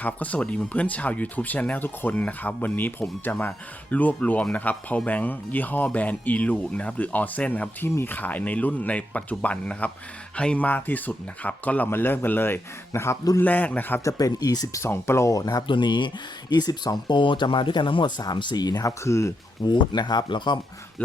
ครับ ก็สวัสดีเพื่อนๆชาว YouTube Channel ทุกคนนะครับ วันนี้ผมจะมารวบรวมนะครับ power bank ยี่ห้อแบรนด์ e l o o p นะครับ หรือ o r s e n นะครับ ที่มีขายในรุ่นในปัจจุบันนะครับ ให้มากที่สุดนะครับ ก็เรามาเริ่มกันเลยนะครับ รุ่นแรกนะครับ จะเป็น e 1 2 pro นะครับ ตัวนี้ e 1 2 pro จะมาด้วยกันทั้งหมด 3 สีนะครับ คือ wood นะครับ แล้วก็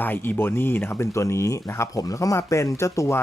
ลาย ebony นะครับ เป็นตัวนี้นะครับผม แล้วก็มาเป็นเจ้าตัว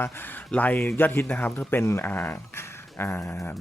ลายยอดฮิตนะครับก็เป็นอ่า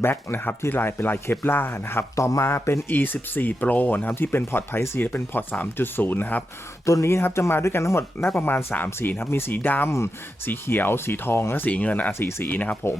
แบ็กนะครับที่ลายเป็นลายเคปล่านะครับต่อมาเป็น e 1 4 pro นะครับที่เป็นพอร์ต Type C และเป็นพอร์ต 3.0 นะครับ ตัวนี้นะครับจะมาด้วยกันทั้งหมดได้ประมาณ 3 สีนะครับ มีสีดำสีเขียว สีทอง และสีเงินอะสีสีนะครับผม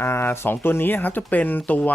อ่าสองตัวนี้นะครับจะเป็นตัว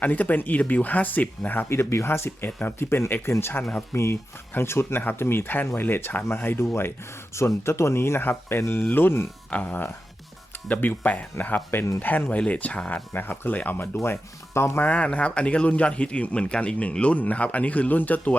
อันนี้จะเป็น EW 50 นะครับ EW 51นะครับที่เป็น extension นะครับมีทั้งชุดนะครับจะมีแท่นไวเลสชาร์จมาให้ด้วย ส่วนเจ้าตัวนี้นะครับเป็นรุ่นอ่า W8 นะครับเป็นแท่นไวเลสชาร์จนะครับก็เลยเอามาด้วย ต่อมานะครับอันนี้ก็รุ่นยอดฮิตอีกเหมือนกันอีกหนึ่งรุ่นนะครับอันนี้คือรุ่นเจ้าตัว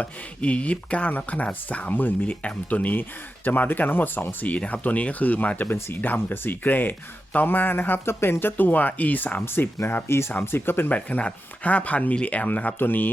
E29 นะขนาด 30,000มิลลิแอมตัวนี้จะมาด้วยกันทั้งหมด 2 สีนะครับตัวนี้ก็คือมาจะเป็นสีดำกับสีเกรย์ต่อมานะครับก็เป็นเจ้าตัว E30 นะครับ E30 ก็เป็นแบตขนาด 5,000มิลลิแอมนะครับตัวนี้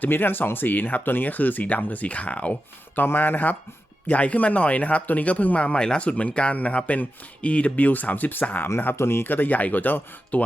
จะมีด้วยกัน 2 สีนะครับตัวนี้ก็คือสีดำกับสีขาว ต่อมานะครับ ใหญ่ขึ้นมาหน่อยนะครับ ตัวนี้ก็เพิ่งมาใหม่ล่าสุดเหมือนกันนะครับ เป็น EW 33นะครับ ตัวนี้ก็จะใหญ่กว่าเจ้าตัว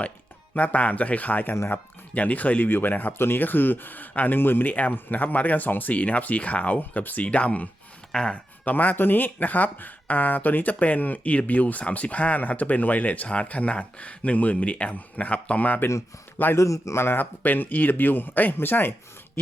หน้าตามจะคล้ายๆกันนะครับ อย่างที่เคยรีวิวไปนะครับ ตัวนี้ก็คืออ่า10,000มิลลิแอมนะครับ มาด้วยกัน 2 สีนะครับ สีขาวกับสีดำอ่า ต่อมาตัวนี้นะครับ อ่า ตัวนี้จะเป็น EW 35นะครับ จะเป็นไวเลสชาร์จขนาด 10,000มิลลิแอมนะครับ ต่อมาเป็นไล่รุ่นมานะครับ เป็น EW เอ้ย ไม่ใช่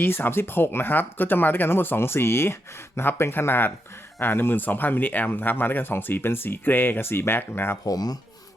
E 3 6นะครับก็จะมาด้วยกันทั้งหมด 2 สีนะครับเป็นขนาดอ่า12,000มิลลิแอมนะครับมาด้วยกัน 2 สีเป็นสีเกรย์กับสีแบ็กนะครับผม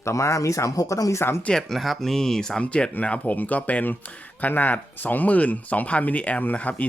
ต่อมามี 36 ก็ต้องมี 37 นะครับ นี่ 37 นะครับผมก็เป็นขนาด 22,000มิลลิแอมนะครับ E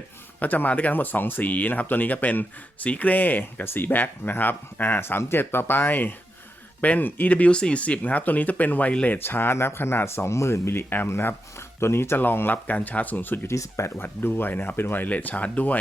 37ก็จะมาด้วยกันทั้งหมด 2 สีนะครับ ตัวนี้ก็เป็นสีเกรย์กับสีแบ็กนะครับอ่า37 ต่อไป เป็น EW 40 นะครับ ตัวนี้จะเป็นไวเลสชาร์จนะครับ ขนาด 20,000 มิลลิแอมนะครับ ตัวนี้จะรองรับการชาร์จสูงสุดอยู่ที่ 18 วัตต์ด้วยนะครับ เป็นไวเลสชาร์จด้วย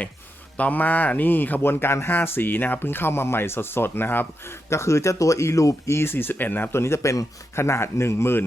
ต่อมานี่ขบวนการ 5 สีนะครับ เพิ่งเข้ามาใหม่สดๆนะครับ ก็คือเจ้าตัว e loop e 4 1 นะครับ ตัวนี้จะเป็นขนาด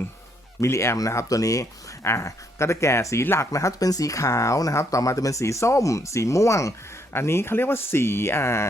10,000 มิลลิแอมนะครับ ตัวนี้ อ่า ก็จะแก่สีหลักนะครับ จะเป็นสีขาวนะครับ ต่อมาจะเป็นสีส้ม สีม่วง อันนี้เขาเรียกว่าสี อ่า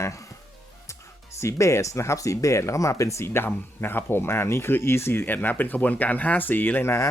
สีเบสนะครับสีเบสแล้วก็มาเป็นสีดำนะครับผมอ่านี่คือ e 4 1นะเป็นขบวนการ 5 สีเลยนะ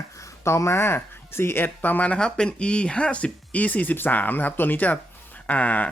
ต่อมา 41 ต่อมานะครับเป็น e 50 e 43นะครับตัวนี้จะอ่า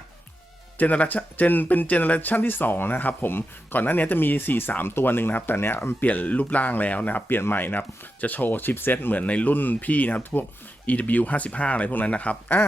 เจเนอเรชันเจนเป็นเจเนอเรชันที่ 2 นะครับผมก่อนหน้านี้จะมี 4 3 ตัวหนึ่งนะครับ แต่เนี้ยมันเปลี่ยนรูปร่างแล้วนะครับ เปลี่ยนใหม่นะครับ จะโชว์ชิปเซตเหมือนในรุ่นพี่นะครับ พวก EW 55อะไรพวกนั้นนะครับอ่า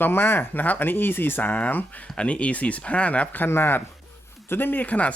ต่อมานะครับ อันนี้ E 43 อันนี้ E 45 นะครับ ขนาด จะได้มีขนาด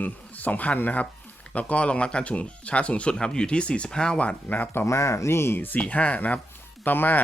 22,000 นะครับ แล้วก็รองรับการชาร์จสูงสุดครับอยู่ที่ 45 วัตต์นะครับ ต่อมา นี่ 45 นะครับ ต่อมา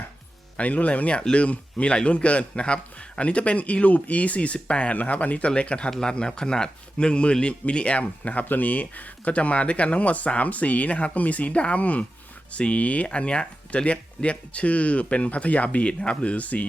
อันนี้รุ่นอะไรวะเนี่ย ลืม มีหลายรุ่นเกินนะครับ อันนี้จะเป็น e loop e 48นะครับ อันนี้จะเล็กกระทัดรัดนะครับ ขนาด 10,000มิลลิแอมนะครับ ตัวนี้ก็จะมาด้วยกันทั้งหมด 3 สีนะครับ ก็มีสีดำสีอันเนี้ยจะเรียกเรียกชื่อเป็นพัทยาบีดนะครับ หรือสี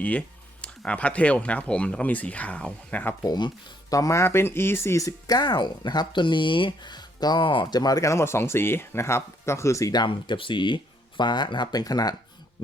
พาสเทลนะครับผมแล้วก็มีสีขาวนะครับผมต่อมาเป็น e 4 9นะครับตัวนี้ก็จะมาด้วยกันทั้งหมด 2 สีนะครับ ก็คือสีดำกับสีฟ้านะครับ เป็นขนาด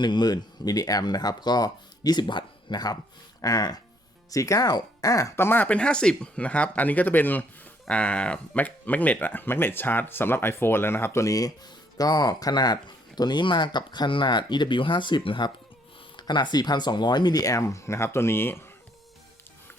10,000มิลลิแอมนะครับ ก็ 20 วัตต์นะครับอ่า49อ่าต่อมาเป็น 50นะครับ อันนี้ก็จะเป็นอ่าแมกแมกเนตอะแมกเนตชาร์จสำหรับ iPhone แล้วนะครับ ตัวนี้ก็ขนาดตัวนี้มากับขนาด EW 50นะครับ ขนาด 4,200 มิลลิแอมนะครับตัวนี้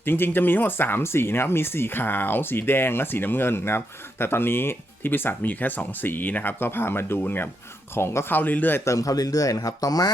จริงๆ จะมีทั้งหมด 3 สีนะครับ มีสีขาว สีแดง และสีน้ำเงินนะครับ แต่ตอนนี้ที่บริษัทมีอยู่แค่ 2 สีนะครับ ก็พามาดูเนี่ยของก็เข้าเรื่อยๆ เติมเข้าเรื่อยๆ นะครับ ต่อมา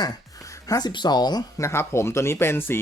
52 นะครับผม ตัวนี้เป็นสี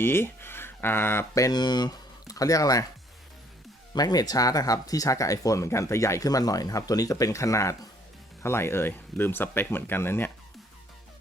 อ่า เป็นเขาเรียกอะไรแมกเนตชาร์จนะครับ ที่ชาร์จกับ iPhone เหมือนกันแต่ใหญ่ขึ้นมาหน่อยนะครับ ตัวนี้จะเป็นขนาดเท่าไหร่เอ่ยลืมสเปคเหมือนกันนะเนี่ย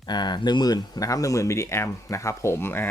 อ่าหนึ่งหมื่นนะครับหนึ่งหมื่นมิลลิแอมนะครับผมอ่า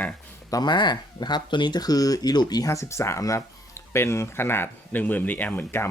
ต่อมานะครับตัวนี้จะคือ e loop e 5 3นะครับเป็นขนาด 10,000มิลลิแอมเหมือนกัน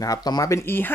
นะครับต่อมาเป็น e 5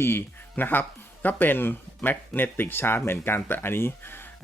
4นะครับก็เป็น magnetic charge เหมือนกัน แต่อันนี้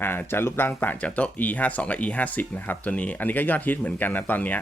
อ่าจะรูปร่างต่างจากเจ้า e 5 2กับ e 5 0นะครับตัวนี้อันนี้ก็ยอดฮิตเหมือนกันนะตอนนี้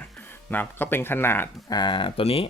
นะครับก็เป็นขนาดอ่าตัวนี้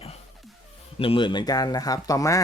10,000เหมือนกันนะครับต่อมา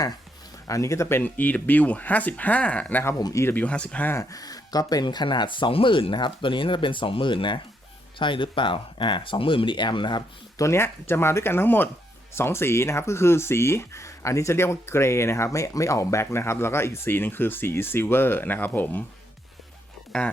อันนี้ก็จะเป็น EW 55นะครับผม EW 55 ก็เป็นขนาด 20,000นะครับ ตัวนี้น่าจะเป็น 20,000นะใช่หรือเปล่า อ่า20,000มิลลิแอมนะครับ ตัวเนี้ยจะมาด้วยกันทั้งหมด 2 สีนะครับ ก็คือสี อันนี้จะเรียกว่าเกรย์นะครับ ไม่ไม่ออกแบ็คนะครับ แล้วก็อีกสีหนึงคือสีซิลเวอร์นะครับผม อะ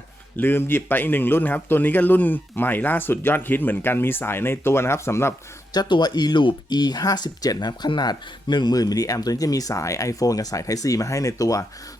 ลืมหยิบไปอีกหนึ่งรุ่นครับ ตัวนี้ก็รุ่นใหม่ล่าสุดยอดฮิตเหมือนกันมีสายในตัวนะครับสำหรับ เจ้าตัว e-loop e 5 7นะครับ ขนาด 10,000มิลลิแอมตัวนี้จะมีสาย iPhone กับสาย Type C มาให้ในตัว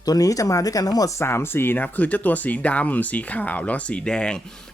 ตัวนี้จะมาด้วยกันทั้งหมด 3 สีนะครับ คือเจ้าตัวสีดำสีขาวแล้วก็สีแดง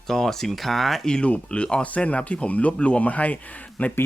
ก็สินค้า e-loop หรือ o s e n นะครับ ที่ผมรวบรวมมาให้ในปี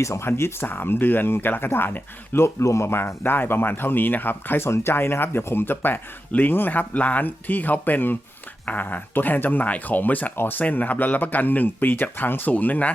2023 เดือนกรกฎาเนี่ยรวบรวมออกมาได้ประมาณเท่านี้นะครับ ใครสนใจนะครับ เดี๋ยวผมจะแปะลิงก์นะครับร้านที่เขาเป็นตัวแทนจำหน่ายของบริษัทออเซนนะครับแล้วรับประกัน 1 ปีจากทางศูนย์ด้วยนะ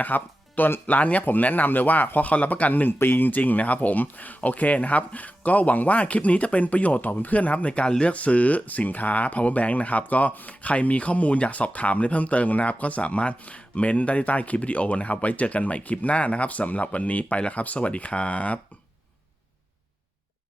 นะครับ ตัวร้านนี้ผมแนะนำเลยว่าเพราะเขารับประกัน 1 ปีจริง ๆ นะครับผม โอเคนะครับ ก็หวังว่าคลิปนี้จะเป็นประโยชน์ต่อเพื่อนๆนะครับ ในการเลือกซื้อสินค้า power bank นะครับ ก็ใครมีข้อมูลอยากสอบถามเพิ่มเติมนะครับ ก็สามารถเม้นได้ใต้คลิปวิดีโอนะครับ ไว้เจอกันใหม่คลิปหน้านะครับสำหรับวันนี้ไปแล้วครับ สวัสดีครับ